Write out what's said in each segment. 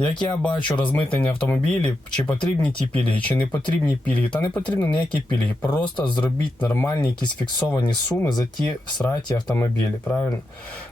Як я бачу розмитнення автомобілів, чи потрібні ті пільги, чи не потрібні пільги, та не потрібно ніякі пільги. Просто зробіть нормальні якісь фіксовані суми за ті сраті автомобілі. Правильно?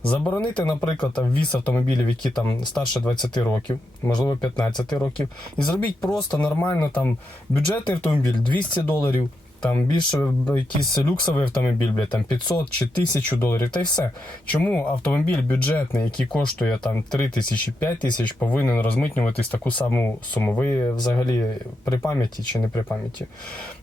Заборонити, наприклад, ввіз автомобілів, які там старше 20 років, можливо 15 років, і зробіть просто нормально там бюджетний автомобіль 200 доларів. Там більше якийсь люксовий автомобіль, блядь, там 500 чи 1000 доларів, та й все. Чому автомобіль бюджетний, який коштує там 3 тисячі, 5 тисяч, повинен розмитнюватись таку саму суму? Ви взагалі при пам'яті чи не при пам'яті?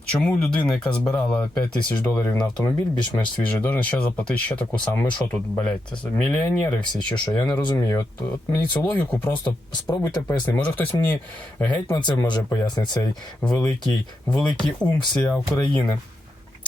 Чому людина, яка збирала 5 тисяч доларів на автомобіль, більш-менш свіжий, должен ще заплатити ще таку саму? Що тут, блядь, мільйонери всі чи що? Я не розумію. От, от мені цю логіку просто спробуйте пояснити. Може хтось мені гетьман це може пояснити, цей великий, великий ум всієї України. України.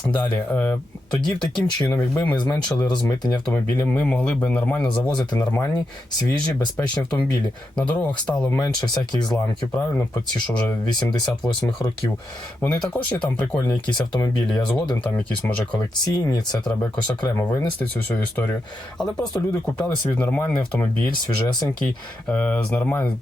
Далі, е, тоді таким чином, якби ми зменшили розмитнення автомобілів, ми могли би нормально завозити нормальні, свіжі, безпечні автомобілі. На дорогах стало менше всяких зламків, правильно, по ці, що вже 88-х років. Вони також є там прикольні якісь автомобілі. Я згоден, там якісь може колекційні, це треба якось окремо винести цю всю історію. Але просто люди купляли собі нормальний автомобіль, свіжесенький, е, з нормальними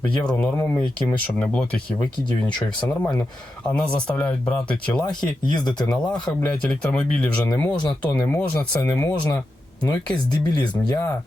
євронормами якимись, щоб не було тих і викидів, і нічого, і все нормально. А нас заставляють брати ті лахи, їздити на лахах, блядь, електромобілі вже не можна, то не можна, це не можна. Ну, якийсь дебілізм. Я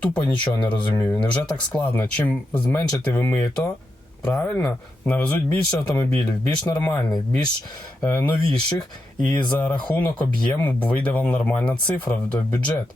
тупо нічого не розумію. Невже так складно? Чим зменшити ви мито, правильно, навезуть більше автомобілів, більш нормальних, більш е, новіших, і за рахунок об'єму вийде вам нормальна цифра в, бюджет.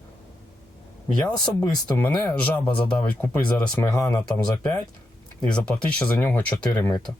Я особисто, мене жаба задавить, купи зараз Мегана там за 5 і заплати ще за нього 4 мита.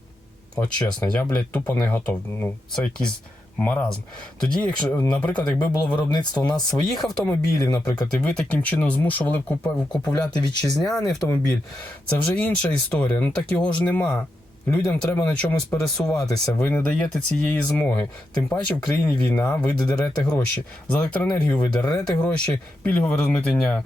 От чесно, я, блядь, тупо не готов. Ну, це якийсь маразм. Тоді, якщо, наприклад, якби було виробництво у нас своїх автомобілів, наприклад, і ви таким чином змушували купувати вітчизняний автомобіль, це вже інша історія. Ну так його ж нема. Людям треба на чомусь пересуватися. Ви не даєте цієї змоги. Тим паче в країні війна, ви дерете гроші. За електроенергію ви дерете гроші, пільгове розмитнення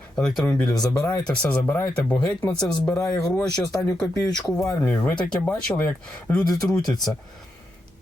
електромобілів забираєте, все забираєте, бо гетьманцев збирає гроші, останню копієчку в армію. Ви таке бачили, як люди трутяться.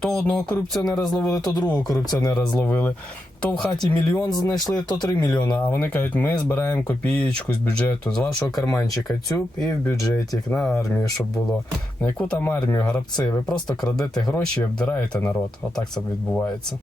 То одного корупціонера зловили, то другого корупціонера зловили. То в хаті мільйон знайшли, то три мільйона. А вони кажуть, ми збираємо копієчку з бюджету, з вашого карманчика, Цю і в бюджеті на армію, щоб було. На яку там армію, грабці? Ви просто крадете гроші і обдираєте народ. Отак це відбувається.